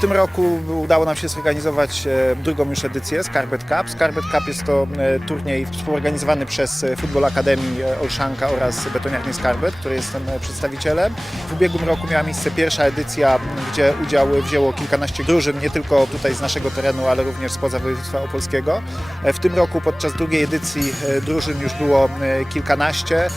tym roku udało nam się zorganizować e, drugą już edycję Scarpet Cup. Scarpet Cup jest to e, turniej współorganizowany przez e, Football Akademii Olszanka oraz Betoniarni Scarpet, której jestem przedstawicielem. W ubiegłym roku miała miejsce pierwsza edycja, gdzie udział wzięło kilkanaście drużyn, nie tylko tutaj z naszego terenu, ale również spoza województwa opolskiego. W tym roku podczas drugiej edycji drużyn już było kilkanaście,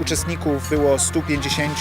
uczestników było 150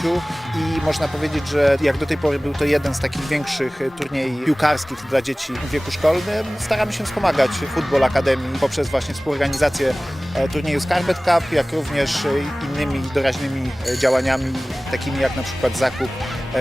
i można powiedzieć, że jak do tej pory był to jeden z takich większych turniej piłkarskich dla dzieci w wieku szkolnym. Staramy się wspomagać Football Akademii poprzez właśnie współorganizację e, turnieju Scarpet Cup, jak również e, innymi doraźnymi e, działaniami, takimi jak na przykład zakup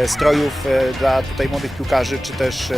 strojów dla tutaj młodych piłkarzy, czy też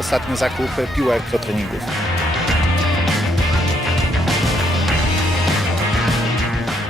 ostatnio zakup piłek do treningów.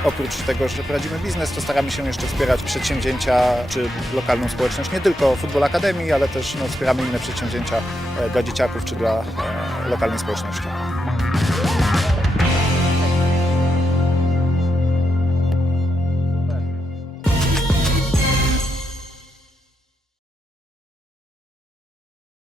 Oprócz tego, że prowadzimy biznes, to staramy się jeszcze wspierać przedsięwzięcia czy lokalną społeczność, nie tylko Futbol Akademii, ale też no, wspieramy inne przedsięwzięcia e, dla dzieciaków czy dla e, lokalnej społeczności.